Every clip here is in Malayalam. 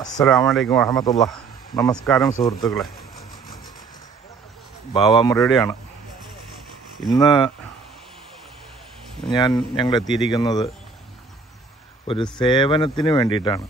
അസ്സാം വലൈക്കും വറഹമത്തുള്ള. നമസ്കാരം സുഹൃത്തുക്കളെ. ബാബ മുറയുടെയാണ് ഇന്ന് ഞാൻ ഞങ്ങളെത്തിയിരിക്കുന്നത് ഒരു സേവനത്തിന് വേണ്ടിയിട്ടാണ്.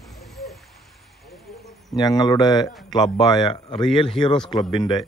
ഞങ്ങളുടെ ക്ലബ്ബായ റിയൽ ഹീറോസ് ക്ലബിന്റെ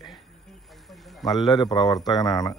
നല്ലൊരു പ്രവർത്തകനാണ്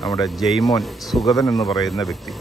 നമ്മുടെ ജയ്മോൻ സുഗതൻ എന്ന് പറയുന്ന വ്യക്തി.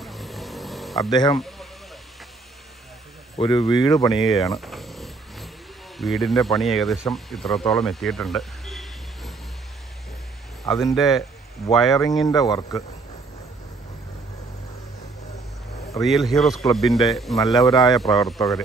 അദ്ദേഹം ഒരു വീട് പണിയുകയാണ്. വീടിന്റെ പണി ഏകദേശം ഇത്രത്തോളം എത്തിയിട്ടുണ്ട്. അതിന്റെ വയറിങ്ങിന്റെ വർക്ക് റിയൽ ഹീറോസ് ക്ലബിന്റെ നല്ലവരായ പ്രവർത്തകർ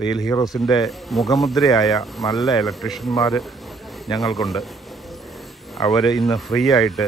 റിയൽ ഹീറോസിന്റെ മുഖമുദ്രയായ നല്ല ഇലക്ട്രീഷ്യന്മാർ ഞങ്ങൾക്കുണ്ട്. അവർ ഇന്ന് ഫ്രീ ആയിട്ട്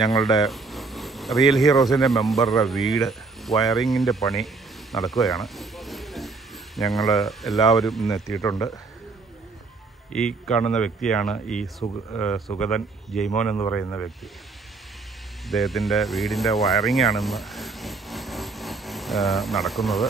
ഞങ്ങളുടെ റിയൽ ഹീറോസിന്റെ മെമ്പറുടെ വീട് വയറിങ്ങിന്റെ പണി നടക്കുകയാണ്. ഞങ്ങൾ എല്ലാവരും ഇന്ന് എത്തിയിട്ടുണ്ട്. ഈ കാണുന്ന വ്യക്തിയാണ് ഈ സുഗ സുഗതൻ ജയ്മോൻ എന്ന് പറയുന്ന വ്യക്തി. അദ്ദേഹത്തിന്റെ വീടിന്റെ വയറിംഗ് ആണിന്ന് നടക്കുന്നത്.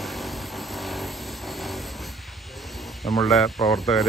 നമ്മളുടെ പ്രവർത്തകർ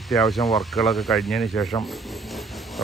അത്യാവശ്യം വർക്കുകളൊക്കെ കഴിഞ്ഞതിന് ശേഷം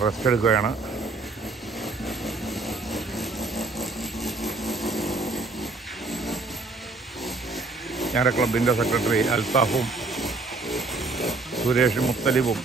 റെസ്റ്റ് എടുക്കുകയാണ്. ക്ലബിന്റെ സെക്രട്ടറി അൽത്താഫും സുരേഷ് മുത്തലിബും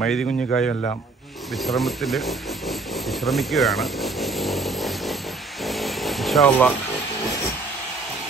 മൈതി കുഞ്ഞിക്കായും എല്ലാം വിശ്രമത്തിൽ വിശ്രമിക്കുകയാണ്. ഇൻഷാല്ല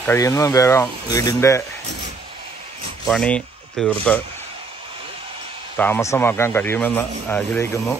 കഴിയുന്നതും വേഗം വീടിന്റെ പണി തീർത്ത് താമസമാക്കാൻ കഴിയുമെന്ന് ആഗ്രഹിക്കുന്നു.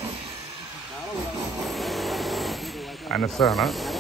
അനസാണ്.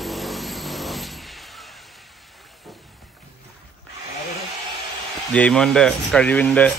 ജെയ്മോന്റെ കഴിവിന്റെ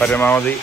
പരമാവധി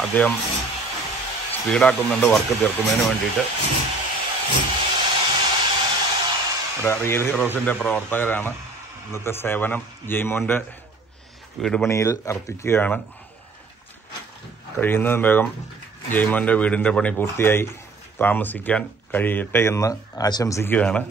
അദ്ദേഹം സ്പീഡാക്കുന്നുണ്ട് വർക്ക് തീർക്കുന്നതിന് വേണ്ടിയിട്ട്. ഇവിടെ റിയൽ ഹീറോസിന്റെ പ്രവർത്തകരാണ്. ഇന്നത്തെ സേവനം ജെയ്മോന്റെ വീട് പണിയിൽ അർപ്പിക്കുകയാണ്. കഴിയുന്നതും വേഗം ജെയ്മോന്റെ വീടിന്റെ പണി പൂർത്തിയായി താമസിക്കാൻ കഴിയട്ടെ എന്ന് ആശംസിക്കുകയാണ്.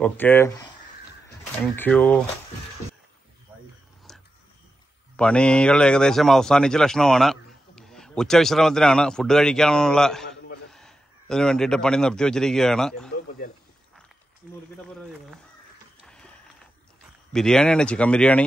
ഓക്കെ. താങ്ക് യു പണികൾ ഏകദേശം അവസാനിച്ച ലക്ഷണമാണ്. ഉച്ചവിശ്രമത്തിനാണ് ഫുഡ് കഴിക്കാനുള്ള ഇതിനു വേണ്ടിയിട്ട് പണി നിർത്തി വച്ചിരിക്കുകയാണ്. ബിരിയാണിയാണ് ചിക്കൻ ബിരിയാണി.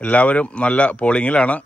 എല്ലാവരും നല്ല പോളിങ്ങിലാണ്.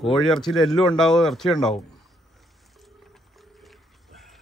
കോഴി ഇറച്ചിയിൽ എല്ലും ഉണ്ടാവും ഇറച്ചി ഉണ്ടാവും.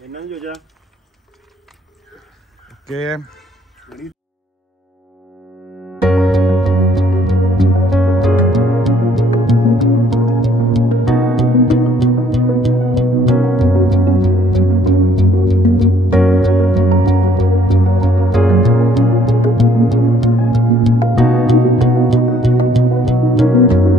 En año ya. ¿Qué?